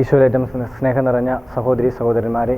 ഈശോയിലേറ്റം സ്നേഹം നിറഞ്ഞ സഹോദരി സഹോദരന്മാരെ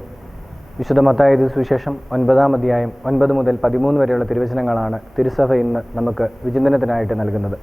വിശുദ്ധ മത്തായത് സുവിശേഷം ഒൻപതാം അധ്യായം ഒൻപത് മുതൽ പതിമൂന്ന് വരെയുള്ള തിരുവചനങ്ങളാണ് തിരുസഭ ഇന്ന് നമുക്ക് വിചിന്തനത്തിനായിട്ട് നൽകുന്നത്.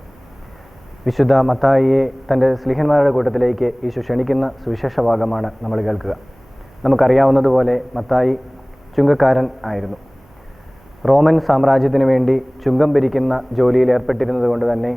വിശുദ്ധ മത്തായിയെ തന്റെ സ്ലിഹന്മാരുടെ കൂട്ടത്തിലേക്ക് ഈശോ ക്ഷണിക്കുന്ന സുവിശേഷ ഭാഗമാണ് നമ്മൾ കേൾക്കുക. നമുക്കറിയാവുന്നതുപോലെ മത്തായി ചുങ്കക്കാരൻ ആയിരുന്നു. റോമൻ സാമ്രാജ്യത്തിന് വേണ്ടി ചുങ്കം പിരിക്കുന്ന ജോലിയിൽ ഏർപ്പെട്ടിരുന്നത് കൊണ്ട് തന്നെ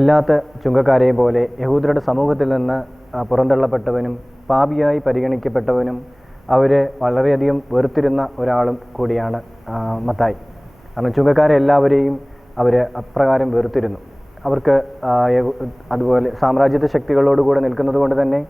എല്ലാത്ത ചുങ്കക്കാരെയും പോലെ യഹൂദരുടെ സമൂഹത്തിൽ നിന്ന് പുറന്തള്ളപ്പെട്ടവനും പാപിയായി പരിഗണിക്കപ്പെട്ടവനും അവരെ വളരെയധികം വെറുത്തിരുന്ന ഒരാളും കൂടിയാണ് മത്തായി. കാരണം ചുങ്കക്കാരെല്ലാവരെയും അവർ അപ്രകാരം വെറുത്തിരുന്നു. അവർക്ക് അതുപോലെ സാമ്രാജ്യത്വ ശക്തികളോടുകൂടെ നിൽക്കുന്നത് കൊണ്ട് തന്നെ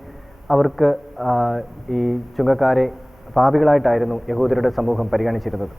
അവർക്ക് ഈ ചുങ്കക്കാരെ പാപികളായിട്ടായിരുന്നു യഹൂദരുടെ സമൂഹം പരിഗണിച്ചിരുന്നത്.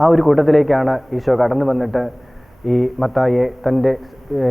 ആ ഒരു കൂട്ടത്തിലേക്കാണ് ഈശോ കടന്നു വന്നിട്ട് ഈ മത്തായിയെ തന്റെ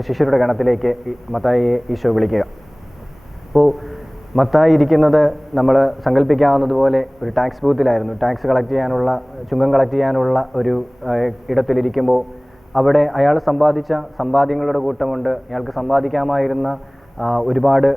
ശിഷ്യരുടെ ഗണത്തിലേക്ക് മത്തായിയെ ഈശോ വിളിക്കുക. അപ്പോൾ മത്തായി ഇരിക്കുന്നത് നമ്മൾ സങ്കല്പിക്കാവുന്നതുപോലെ ഒരു ടാക്സ് ബൂത്തിലായിരുന്നു ടാക്സ് കളക്ട് ചെയ്യാനുള്ള ചുങ്കം കളക്ട് ചെയ്യാനുള്ള ഒരു ഇടത്തിലിരിക്കുമ്പോൾ അവിടെ അയാൾ സമ്പാദിച്ച സമ്പാദ്യങ്ങളുടെ കൂട്ടമുണ്ട്. അയാൾക്ക് സമ്പാദിക്കാമായിരുന്ന ഒരുപാട്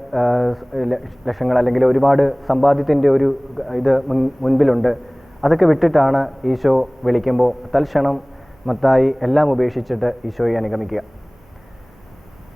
ലക്ഷങ്ങൾ അല്ലെങ്കിൽ ഒരുപാട് സമ്പാദ്യത്തിന്റെ ഒരു ഇത് മുൻ- മുൻപിലുണ്ട്. അതൊക്കെ വിട്ടിട്ടാണ് ഈശോ വിളിക്കുമ്പോൾ തൽക്ഷണം മത്തായി എല്ലാം ഉപേക്ഷിച്ചിട്ട് ഈശോയെ അനുഗമിക്കുക.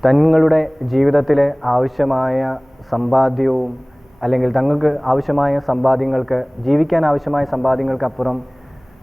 തങ്ങളുടെ ജീവിതത്തിലെ ആവശ്യമായ സമ്പാദ്യവും അല്ലെങ്കിൽ തങ്ങൾക്ക് ആവശ്യമായ സമ്പാദ്യങ്ങൾക്ക് ജീവിക്കാൻ ആവശ്യമായ സമ്പാദ്യങ്ങൾക്കപ്പുറം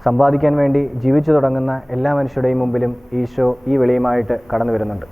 സമ്പാദിക്കാൻ വേണ്ടി ജീവിച്ചു തുടങ്ങുന്ന എല്ലാ മനുഷ്യരുടെയും മുമ്പിലും ഈശോ ഈ വെളിയുമായിട്ട് കടന്നു വരുന്നുണ്ട്.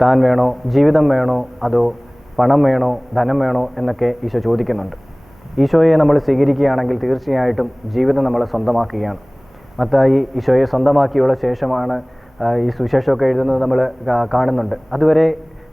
താൻ വേണോ ജീവിതം വേണോ അതോ പണം വേണോ ധനം വേണോ എന്നൊക്കെ ഈശോ ചോദിക്കുന്നുണ്ട്. ഈശോയെ നമ്മൾ സ്വീകരിക്കുകയാണെങ്കിൽ തീർച്ചയായിട്ടും ജീവിതം നമ്മളെ സ്വന്തമാക്കുകയാണ്. മത്തായി ഈശോയെ സ്വന്തമാക്കിയുള്ള ശേഷമാണ് ഈ സുവിശേഷമൊക്കെ എഴുതുന്നത് നമ്മൾ കാണുന്നുണ്ട്. അതുവരെ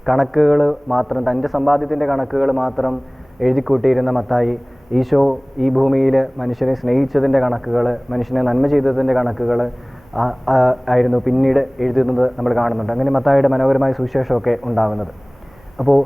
കണക്കുകൾ മാത്രം തന്റെ സമ്പാദ്യത്തിന്റെ കണക്കുകൾ മാത്രം എഴുതിക്കൂട്ടിയിരുന്ന മത്തായി ഈശോ ഈ ഭൂമിയിൽ മനുഷ്യനെ സ്നേഹിച്ചതിന്റെ കണക്കുകൾ മനുഷ്യനെ നന്മ ചെയ്തതിന്റെ കണക്കുകൾ ആയിരുന്നു പിന്നീട് എഴുതുന്നത് നമ്മൾ കാണുന്നുണ്ട്. അങ്ങനെ മത്തായിയുടെ മനോഹരമായ സുവിശേഷമൊക്കെ ഉണ്ടാകുന്നത്. അപ്പോൾ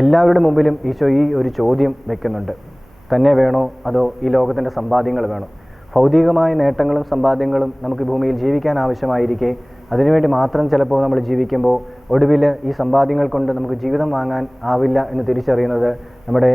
എല്ലാവരുടെ മുമ്പിലും ഈശോ ഈ ഒരു ചോദ്യം വെക്കുന്നുണ്ട്. തന്നെ വേണോ അതോ ഈ ലോകത്തിന്റെ സമ്പാദ്യങ്ങൾ വേണോ? ഭൗതികമായ നേട്ടങ്ങളും സമ്പാദ്യങ്ങളും നമുക്ക് ഭൂമിയിൽ ജീവിക്കാൻ ആവശ്യമായിരിക്കെ. അതിനുവേണ്ടി മാത്രം ചിലപ്പോൾ നമ്മൾ ജീവിക്കുമ്പോൾ ഒടുവിൽ ഈ സമ്പാദ്യങ്ങൾ കൊണ്ട് നമുക്ക് ജീവിതം വാങ്ങാൻ ആവില്ല എന്ന് തിരിച്ചറിയുന്നത് നമ്മുടെ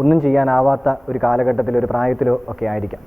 ഒന്നും ചെയ്യാനാവാത്ത ഒരു കാലഘട്ടത്തിലോ ഒരു പ്രായത്തിലോ ഒക്കെ ആയിരിക്കാം.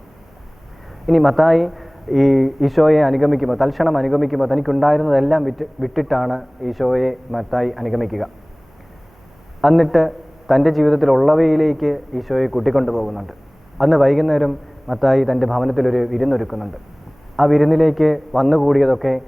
ഇനി മത്തായി ഈ ഈശോയെ അനുഗമിക്കുമ്പോൾ തൽക്ഷണം അനുഗമിക്കുമ്പോൾ തനിക്കുണ്ടായിരുന്നതെല്ലാം വിറ്റ് വിട്ടിട്ടാണ് ഈശോയെ മത്തായി അനുഗമിക്കുക. എന്നിട്ട് തന്റെ ജീവിതത്തിലുള്ളവയിലേക്ക് ഈശോയെ കൂട്ടിക്കൊണ്ടു പോകുന്നുണ്ട് അന്ന് വൈകുന്നേരം മത്തായി തന്റെ ഭവനത്തിലൊരു വിരുന്നൊരുക്കുന്നുണ്ട്. ആ വിരുന്നിലേക്ക് വന്നുകൂടിയതൊക്കെ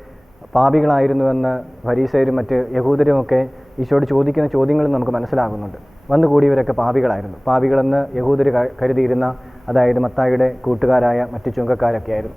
പാപികളായിരുന്നുവെന്ന് ഫരീസയരും മറ്റ് യഹൂദരുമൊക്കെ ഈശോട് ചോദിക്കുന്ന ചോദ്യങ്ങളും നമുക്ക് മനസ്സിലാകുന്നുണ്ട്. വന്നുകൂടിയവരൊക്കെ പാപികളായിരുന്നു. പാപികളെന്ന് യഹൂദർ കരുതിയിരുന്ന അതായത് മത്തായിയുടെ കൂട്ടുകാരായ മറ്റ് ചുങ്കക്കാരൊക്കെ ആയിരുന്നു.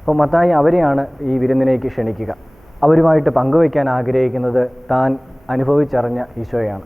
അപ്പോൾ മത്തായി അവരെയാണ് ഈ വിരുന്നിലേക്ക് ക്ഷണിക്കുക. അവരുമായിട്ട് പങ്കുവയ്ക്കാൻ ആഗ്രഹിക്കുന്നത് താൻ അനുഭവിച്ചറിഞ്ഞ ഈശോയാണ്.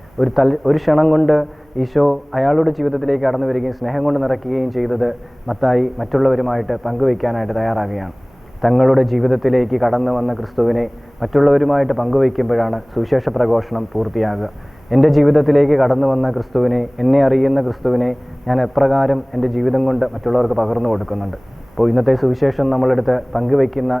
ഒരു തൽ ഒരു ക്ഷണം കൊണ്ട് ഈശോ അയാളുടെ ജീവിതത്തിലേക്ക് കടന്നു വരികയും സ്നേഹം കൊണ്ട് നിറയ്ക്കുകയും ചെയ്തത് മത്തായി മറ്റുള്ളവരുമായിട്ട് പങ്കുവയ്ക്കാനായിട്ട് തയ്യാറാകുകയാണ് തങ്ങളുടെ ജീവിതത്തിലേക്ക് കടന്നു വന്ന ക്രിസ്തുവിനെ മറ്റുള്ളവരുമായിട്ട് പങ്കുവയ്ക്കുമ്പോഴാണ് സുവിശേഷ പ്രഘോഷണം പൂർത്തിയാകുക. എന്റെ ജീവിതത്തിലേക്ക് കടന്നു വന്ന ക്രിസ്തുവിനെ എന്നെ അറിയുന്ന ക്രിസ്തുവിനെ ഞാൻ എപ്രകാരം എന്റെ ജീവിതം കൊണ്ട് മറ്റുള്ളവർക്ക് പകർന്നു കൊടുക്കുന്നുണ്ട്. അപ്പോൾ ഇന്നത്തെ സുവിശേഷം നമ്മളെടുത്ത് പങ്കുവയ്ക്കുന്ന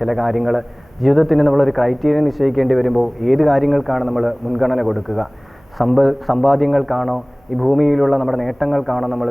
ചില കാര്യങ്ങൾ ജീവിതത്തിന് നമ്മളൊരു ക്രൈറ്റീരിയ നിശ്ചയിക്കേണ്ടി വരുമ്പോൾ ഏത് കാര്യങ്ങൾക്കാണ് നമ്മൾ മുൻഗണന കൊടുക്കുക? സമ്പ സമ്പാദ്യങ്ങൾക്കാണോ ഈ ഭൂമിയിലുള്ള നമ്മുടെ നേട്ടങ്ങൾക്കാണോ നമ്മൾ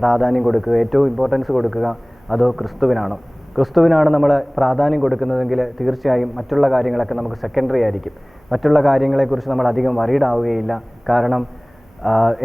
പ്രാധാന്യം കൊടുക്കുക ഏറ്റവും ഇമ്പോർട്ടൻസ് കൊടുക്കുക അതോ ക്രിസ്തുവിനാണോ? ക്രിസ്തുവിനാണ് നമ്മൾ പ്രാധാന്യം കൊടുക്കുന്നതെങ്കിൽ തീർച്ചയായും മറ്റുള്ള കാര്യങ്ങളൊക്കെ നമുക്ക് സെക്കൻഡറി ആയിരിക്കും. മറ്റുള്ള കാര്യങ്ങളെക്കുറിച്ച് നമ്മൾ അധികം വറീഡാവുകയില്ല കാരണം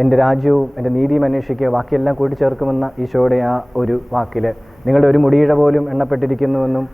എന്റെ രാജ്യവും എന്റെ നീതിയും അന്വേഷിക്കുക ബാക്കിയെല്ലാം കൂട്ടിച്ചേർക്കുമെന്ന ഈശോയുടെ ആ ഒരു വാക്കിൽ നിങ്ങളുടെ ഒരു മുടിയിഴ പോലും എണ്ണപ്പെട്ടിരിക്കുന്നുവെന്നും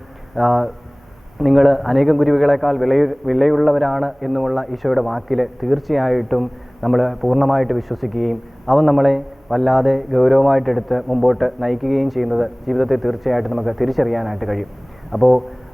നിങ്ങൾ അനേകം കുരുവികളെക്കാൾ വിലയു വിലയുള്ളവരാണ് എന്നുമുള്ള ഈശോയുടെ വാക്കിൽ തീർച്ചയായിട്ടും നമ്മൾ പൂർണമായിട്ട് വിശ്വസിക്കുകയും അവൻ നമ്മളെ വല്ലാതെ ഗൗരവമായിട്ടെടുത്ത് മുമ്പോട്ട് നയിക്കുകയും ചെയ്യുന്നത് ജീവിതത്തെ തീർച്ചയായിട്ടും നമുക്ക് തിരിച്ചറിയാനായിട്ട് കഴിയും. അപ്പോൾ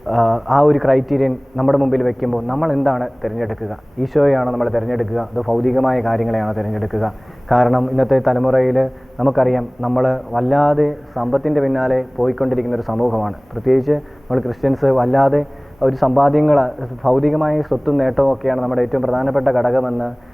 ആ, ഒരു ക്രൈറ്റീരിയൻ നമ്മുടെ മുമ്പിൽ വെക്കുമ്പോൾ നമ്മൾ എന്താണ് തിരഞ്ഞെടുക്കുക? ഈശോയാണ് നമ്മൾ തിരഞ്ഞെടുക്കുക? അതോ ഭൗതികമായ കാര്യങ്ങളെയാണോ തിരഞ്ഞെടുക്കുക? കാരണം ഇന്നത്തെ തലമുറയിൽ നമുക്കറിയാം നമ്മൾ വല്ലാതെ സമ്പത്തിന്റെ പിന്നാലെ പോയിക്കൊണ്ടിരിക്കുന്ന ഒരു സമൂഹമാണ്. പ്രത്യേകിച്ച് നമ്മൾ ക്രിസ്ത്യൻസ് വല്ലാതെ ഒരു സമ്പാദ്യങ്ങൾ ഭൗതികമായ സ്വത്തും നേട്ടവും ഒക്കെയാണ് നമ്മുടെ ഏറ്റവും പ്രധാനപ്പെട്ട ഘടകമെന്ന്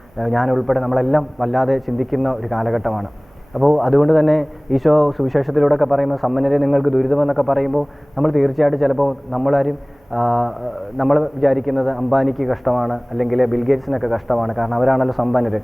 ഉൾപ്പെടെ നമ്മളെല്ലാം വല്ലാതെ ചിന്തിക്കുന്ന ഒരു കാലഘട്ടമാണ്. അപ്പോൾ അതുകൊണ്ട് തന്നെ ഈശോ സുവിശേഷത്തിലൂടെ ഒക്കെ പറയുമ്പോൾ സമ്പന്നരെ നിങ്ങൾക്ക് ദുരിതമെന്നൊക്കെ പറയുമ്പോൾ നമ്മൾ തീർച്ചയായിട്ടും ചിലപ്പോൾ നമ്മളാരും നമ്മൾ വിചാരിക്കുന്നത് അംബാനിക്ക് കഷ്ടമാണ് അല്ലെങ്കിൽ ബിൽഗേറ്റ്സിനൊക്കെ കഷ്ടമാണ്. കാരണം അവരാണല്ലോ സമ്പന്നർ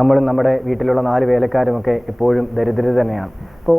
നമ്മളും നമ്മുടെ വീട്ടിലുള്ള നാല് വേലക്കാരുമൊക്കെ എപ്പോഴും ദരിദ്രർ തന്നെയാണ്. അപ്പോൾ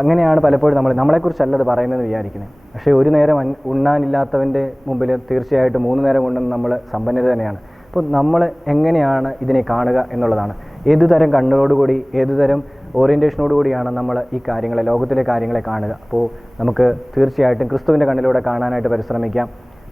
അങ്ങനെയാണ് പലപ്പോഴും നമ്മൾ നമ്മളെക്കുറിച്ചല്ല അത് പറയുന്നതെന്ന് വിചാരിക്കുന്നത്. പക്ഷേ ഒരു നേരം ഉണ്ണാനില്ലാത്തവന്റെ മുമ്പിൽ തീർച്ചയായിട്ടും മൂന്ന് നേരം ഉണ്ടെന്ന് നമ്മൾ സമ്പന്നത തന്നെയാണ്. അപ്പോൾ നമ്മൾ എങ്ങനെയാണ് ഇതിനെ കാണുക എന്നുള്ളതാണ്. ഏതു തരം കണ്ണുകളോടുകൂടി ഏതു തരം ഓറിയന്റേഷനോട് കൂടിയാണ് നമ്മൾ ഈ കാര്യങ്ങളെ ലോകത്തിലെ കാര്യങ്ങളെ കാണുക. അപ്പോൾ നമുക്ക് തീർച്ചയായിട്ടും ക്രിസ്തുവിന്റെ കണ്ണിലൂടെ കാണാനായിട്ട് പരിശ്രമിക്കാം.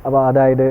അപ്പോൾ അതായത്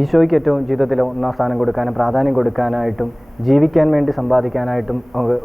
ഈശോയ്ക്ക് ഏറ്റവും ജീവിതത്തിൽ ഒന്നാം സ്ഥാനം കൊടുക്കാനും പ്രാധാന്യം കൊടുക്കാനായിട്ടും ജീവിക്കാൻ വേണ്ടി സമ്പാദിക്കാനായിട്ടും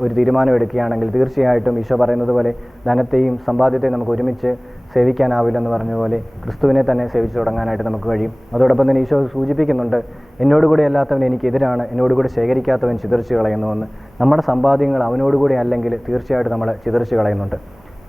ഒരു തീരുമാനം എടുക്കുകയാണെങ്കിൽ തീർച്ചയായിട്ടും ഈശോ പറയുന്നത് പോലെ ധനത്തെയും സമ്പാദ്യത്തെയും നമുക്ക് ഒരുമിച്ച് സേവിക്കാനാവില്ലെന്ന് പറഞ്ഞ പോലെ ക്രിസ്തുവിനെ തന്നെ സേവിച്ചു തുടങ്ങാനായിട്ട് നമുക്ക് കഴിയും. അതോടൊപ്പം തന്നെ ഈശോ സൂചിപ്പിക്കുന്നുണ്ട് എന്നോടുകൂടി അല്ലാത്തവൻ എനിക്കെതിരാണ് എന്നോടുകൂടി ശേഖരിക്കാത്തവൻ ചിതറിച്ച് കളയുന്നുവെന്ന് നമ്മുടെ സമ്പാദ്യങ്ങൾ അവനോടുകൂടി അല്ലെങ്കിൽ തീർച്ചയായിട്ടും നമ്മൾ ചിതറിച്ച് കളയുന്നുണ്ട്.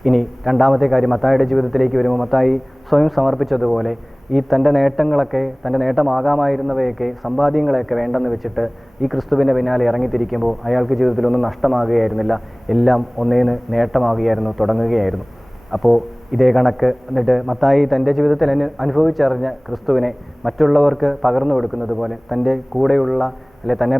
ഇനി രണ്ടാമത്തെ കാര്യം മത്തായിയുടെ ജീവിതത്തിലേക്ക് വരുമ്പോൾ മത്തായി സ്വയം സമർപ്പിച്ചതുപോലെ ഈ തന്റെ നേട്ടങ്ങളൊക്കെ തന്റെ നേട്ടമാകാമായിരുന്നവയൊക്കെ സമ്പാദ്യങ്ങളെയൊക്കെ വേണ്ടെന്ന് വെച്ചിട്ട് ഈ ക്രിസ്തുവിന്റെ പിന്നാലെ ഇറങ്ങിത്തിരിക്കുമ്പോൾ അയാൾക്ക് ജീവിതത്തിലൊന്നും നഷ്ടമാകുകയായിരുന്നില്ല. എല്ലാം ഒന്നേന്ന് നേട്ടമാകുകയായിരുന്നു തുടങ്ങുകയായിരുന്നു. അപ്പോൾ ഇതേ കണക്ക്. എന്നിട്ട് മത്തായി തന്റെ ജീവിതത്തിൽ അനു അനുഭവിച്ചറിഞ്ഞ ക്രിസ്തുവിനെ മറ്റുള്ളവർക്ക് പകർന്നു കൊടുക്കുന്നത് പോലെ തന്റെ കൂടെയുള്ള അല്ലെ തന്നെ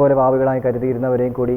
പോലെ പാവികളായി കരുതിയിരുന്നവരെയും കൂടി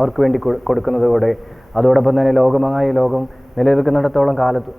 അവർക്ക് വേണ്ടി കൊടുക്കുന്നതോടെ അതോടൊപ്പം തന്നെ ലോകമായ ലോകം നിലനിൽക്കുന്നിടത്തോളം കാലത്ത്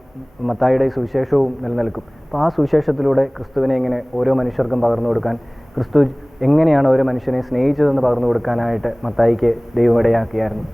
മത്തായിയുടെ സുവിശേഷവും നിലനിൽക്കും. അപ്പോൾ ആ സുവിശേഷത്തിലൂടെ ക്രിസ്തുവിനെ എങ്ങനെ ഓരോ മനുഷ്യർക്കും പകർന്നു കൊടുക്കാൻ ക്രിസ്തു എങ്ങനെയാണ് ഓരോ മനുഷ്യനെ സ്നേഹിച്ചതെന്ന് പകർന്നു കൊടുക്കാനായിട്ട് മത്തായിക്ക് ദൈവം ഇടയാക്കിയായിരുന്നു.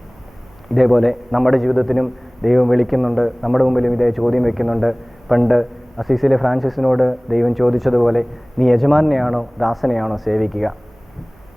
ഇതേപോലെ നമ്മുടെ ജീവിതത്തിനും ദൈവം വിളിക്കുന്നുണ്ട് നമ്മുടെ മുമ്പിലും ഇതേ ചോദ്യം വയ്ക്കുന്നുണ്ട് പണ്ട് അസീസിലെ ഫ്രാൻസിസിനോട് ദൈവം ചോദിച്ചതുപോലെ നീ യജമാനെയാണോ ദാസനെയാണോ സേവിക്കുക?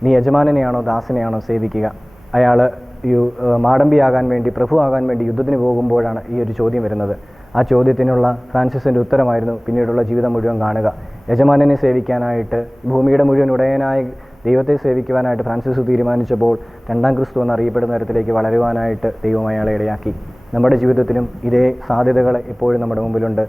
നീ യജമാനെയാണോ ദാസനെയാണോ സേവിക്കുക? അയാൾ ഏഹ്, മാടമ്പിയാകാൻ വേണ്ടി പ്രഭു ആകാൻ വേണ്ടി യുദ്ധത്തിന് പോകുമ്പോഴാണ് ഈ ഒരു ചോദ്യം വരുന്നത്. ആ ചോദ്യത്തിനുള്ള ഫ്രാൻസിസിന്റെ ഉത്തരമായിരുന്നു പിന്നീടുള്ള ജീവിതം മുഴുവൻ കാണുക. യജമാനനെ സേവിക്കാനായിട്ട് ഭൂമിയുടെ മുഴുവൻ ഉടയനായ ദൈവത്തെ സേവിക്കുവാനായിട്ട് ഫ്രാൻസിസ് തീരുമാനിച്ചപ്പോൾ രണ്ടാം ക്രിസ്തു എന്നറിയപ്പെടുന്ന തരത്തിലേക്ക് വളരുവാനായിട്ട് ദൈവം അയാളെ ഇടയാക്കി. നമ്മുടെ ജീവിതത്തിലും ഇതേ സാധ്യതകൾ എപ്പോഴും നമ്മുടെ മുമ്പിലുണ്ട്.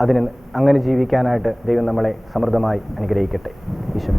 അതിന് അങ്ങനെ ജീവിക്കാനായിട്ട് ദൈവം നമ്മളെ സമൃദ്ധമായി അനുഗ്രഹിക്കട്ടെ. ഈശ്വര